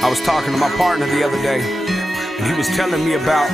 I was talking to my partner the other day, and he was telling me about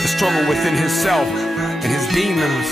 the struggle within himself and his demons.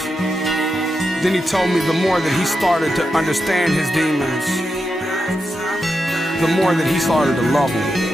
Then he told me the more that he started to understand his demons, the more that he started to love them.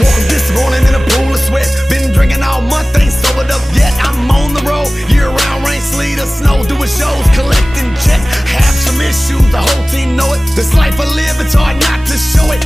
Woke this morning in a pool of sweat. Been drinking all month, ain't sobered up yet. I'm on the road, year round, rain, sleet, or snow, doing shows, collecting checks. Have some issues, the whole team know it. This life I live, it's hard not to show it.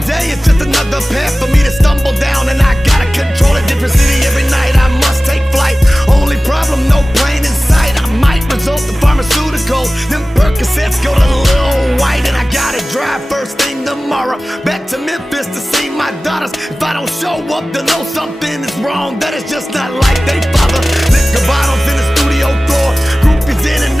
Day, it's just another path for me to stumble down, and I gotta control a different city every night. I must take flight. Only problem, no plane in sight. I might result in pharmaceuticals. Them Percocets go to Lil Wyte, and I gotta drive first thing tomorrow back to Memphis to see my daughters. If I don't show up, they'll know something is wrong. That is just not like they father. Liquor bottles in the studio floor, groupies in and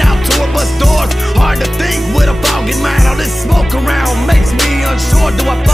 out tour bus doors. Hard to think with a foggy mind. All this smoke around makes me unsure. Do I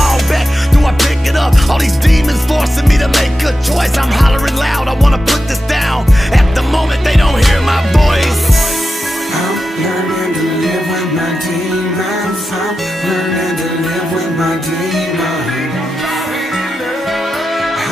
choice. I'm hollering loud. I wanna put this down. At the moment, they don't hear my voice. I'm learning to live with my demons. I'm learning to live with my demons.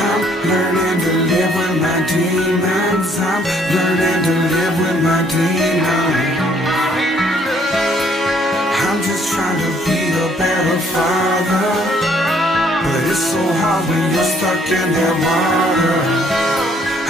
I'm learning to live with my demons. I'm learning to live with my demons. So hard when you're stuck in that water.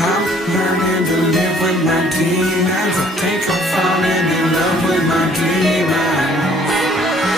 I'm learning to live with my demons. I think I'm falling in love with my demons.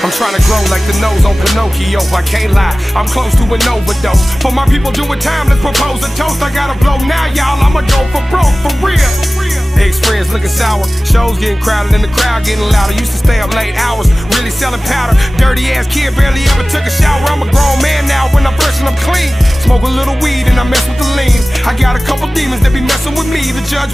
I'm trying to grow like the nose on Pinocchio. I can't lie, I'm close to an overdose. For my people doing time, let's propose a toast. I gotta blow now, y'all. I'ma go for broke, for real. Ex friends looking sour, shows getting crowded and the crowd getting louder. Used to stay up late hours, really selling powder. Dirty ass kid, barely ever took a shower. I'm a grown man now when I'm fresh and I'm clean. Smoke a little weed and I mess with the lean. I got a couple demons that be messing with me. The judge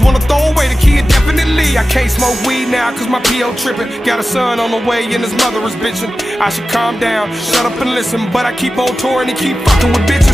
wanna throw away the kid, definitely. I can't smoke weed now cause my PO tripping. Got a son on the way and his mother is bitching. I should calm down, shut up and listen. But I keep on touring and keep fucking with bitches.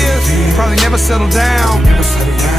Is, probably never settle down.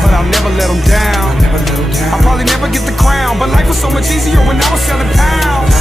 But I'll never let them down. I'll probably never get the crown. But life was so much easier when I was selling pounds.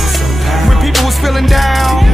When people was feeling down,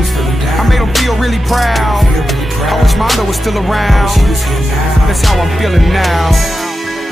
I made them feel really proud. I wish Mondo was still around. That's how I'm feeling now.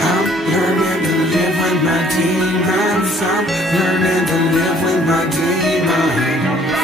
I'm learning to live with my demons. I'm learning to live with my demons.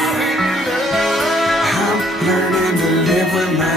I'm learning to live with my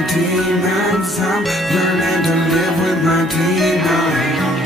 I'm learning to live with my demons.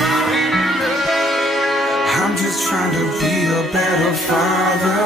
I'm just trying to be a better father.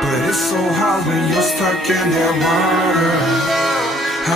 But it's so hard when you're stuck in that water.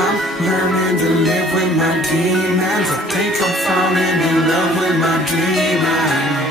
I'm learning to live with my demons. I think I'm falling in love with my demons.